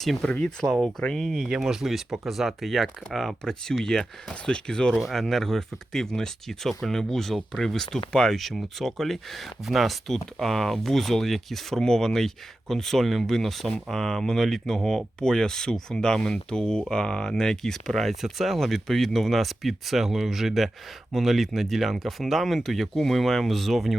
Всім привіт, слава Україні! Є можливість показати, як а, працює з точки зору енергоефективності цокольний вузол при виступаючому цоколі. В нас тут а, вузол, який сформований консольним виносом а, монолітного поясу фундаменту, а, на який спирається цегла. Відповідно, в нас під цеглою вже йде монолітна ділянка фундаменту, яку ми маємо ззовні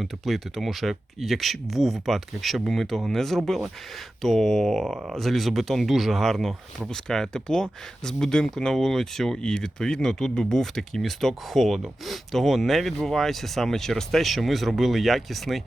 утеплити. Тому що, як- якщо в випадку, якщо б ми того не зробили, то залізобетон дуже гарно пропускає тепло з будинку на вулицю, і відповідно тут би був такий місток холоду. Того не відбувається саме через те, що ми зробили якісний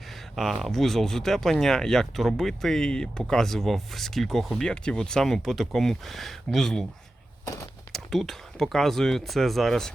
вузол з утеплення. Як то робити, показував з кількох об'єктів, от саме по такому вузлу. Тут показую це зараз.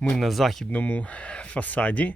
Ми на західному фасаді.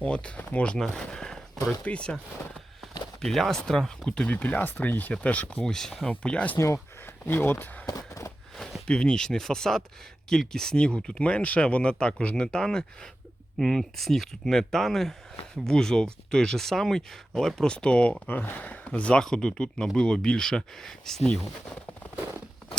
От можна пройтися пілястра, кутові пілястри, їх я теж колись е, пояснював. І от північний фасад. Кількість снігу тут менше, вона також не тане. Сніг тут не тане, вузол той же самий, але просто е, заходу тут набило більше снігу.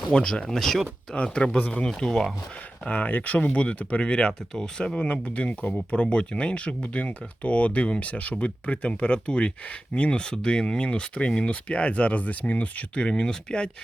Отже, на що треба звернути увагу? Якщо ви будете перевіряти то у себе на будинку або по роботі на інших будинках, то дивимося, щоб при температурі мінус 1, мінус 3, мінус 5, зараз десь мінус 4, мінус 5,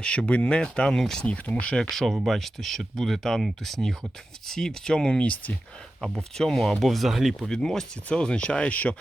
щоб не танув сніг. Тому що якщо ви бачите, що буде танути сніг от в, ці, в цьому місці, або в цьому, або взагалі по відмості, це означає, що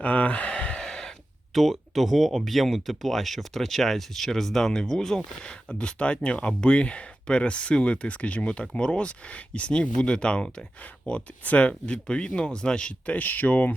а, то, того об'єму тепла, що втрачається через даний вузол, достатньо, аби пересилити, скажімо так, мороз, і сніг буде танути. От це відповідно значить те, що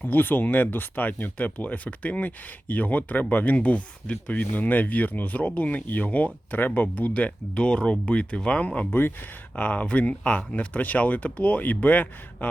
вузол недостатньо теплоефективний, і його треба, він був відповідно невірно зроблений, і його треба буде доробити вам, аби ви а, не втрачали тепло, і б,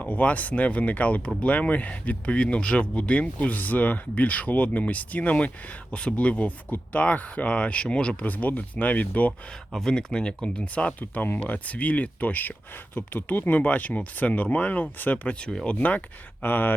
у вас не виникали проблеми відповідно вже в будинку з більш холодними стінами, особливо в кутах, що може призводити навіть до виникнення конденсату, там цвілі тощо. Тобто тут ми бачимо, все нормально, все працює. Однак,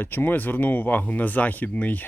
чому я звернув увагу на західний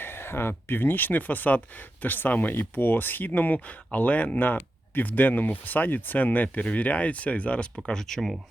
північний фасад, те ж саме і по східному, але на південному фасаді це не перевіряється, і зараз покажу чому.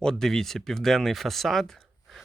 От дивіться, південний фасад.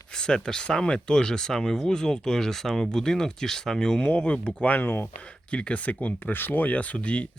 Все те ж саме, той же самий вузол, той же самий будинок, ті ж самі умови. Буквально кілька секунд пройшло, я сюди,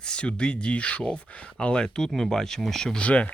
сюди дійшов. Але тут ми бачимо, що вже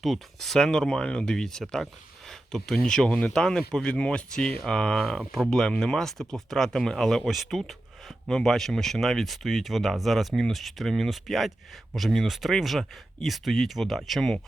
тут все нормально, дивіться, так? Тобто нічого не тане по відмостці, а проблем нема з тепловтратами, але ось тут ми бачимо, що навіть стоїть вода. Зараз мінус 4, мінус 5, може мінус 3 вже, і стоїть вода. Чому?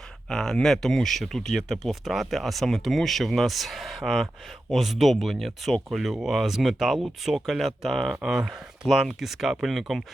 Не тому, що тут є тепловтрати, а саме тому, що в нас оздоблення цоколю з металу, цоколя та планки з капельником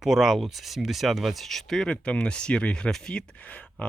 поралу. Це 7024, темно-сірий графіт.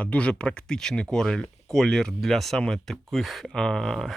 Дуже практичний колір, для саме таких, а,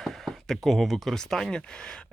такого використання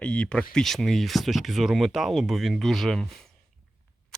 і практичний з точки зору металу, бо він дуже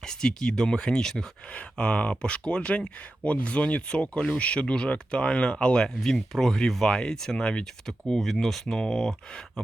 стійкий до механічних а, пошкоджень от в зоні цоколю, що дуже актуально, але він прогрівається навіть в таку відносно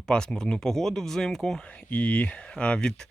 пасмурну погоду взимку і а, від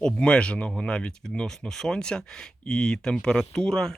обмеженого навіть відносно сонця, і температура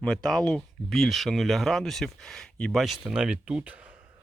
металу більше 0 градусів. І бачите, навіть тут,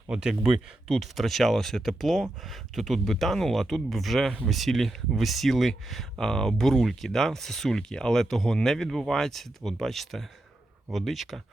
от якби тут втрачалося тепло, то тут би тануло, а тут би вже висіли, висіли а, бурульки, да, сосульки. Але того не відбувається. От бачите, водичка.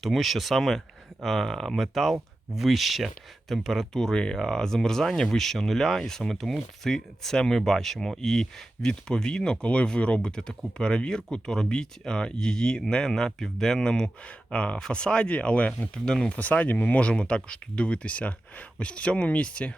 Тому що саме а, метал вище температури замерзання, вище нуля, і саме тому це, ми бачимо. І відповідно, коли ви робите таку перевірку, то робіть її не на південному фасаді, але на південному фасаді ми можемо також тут дивитися ось в цьому місці.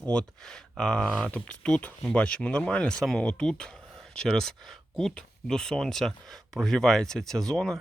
От, а, тобто тут ми бачимо нормально, саме отут через кут до сонця прогрівається ця зона.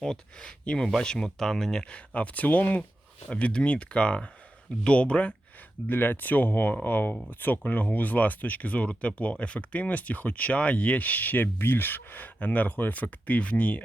От, і ми бачимо танення. А в цілому відмітка добре для цього цокольного вузла з точки зору теплоефективності, хоча є ще більш енергоефективні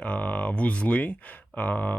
вузли.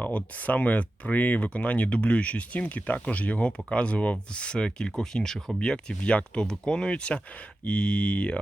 От саме при виконанні дублюючої стінки також його показував з кількох інших об'єктів, як то виконується. І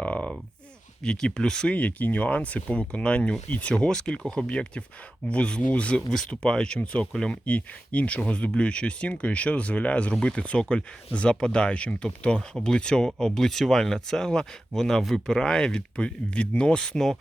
які плюси, які нюанси по виконанню і цього з кількох об'єктів вузлу з виступаючим цоколем, і іншого з дублюючою стінкою, що дозволяє зробити цоколь западаючим. Тобто облицювальна цегла вона випирає відносно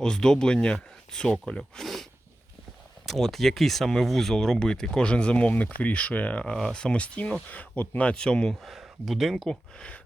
оздоблення цоколю. От який саме вузол робити, кожен замовник вирішує самостійно. От на цьому будинку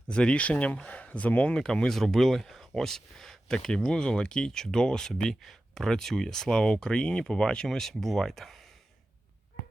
за рішенням замовника ми зробили ось такий вузол, який чудово собі працює. Слава Україні! Побачимось, бувайте!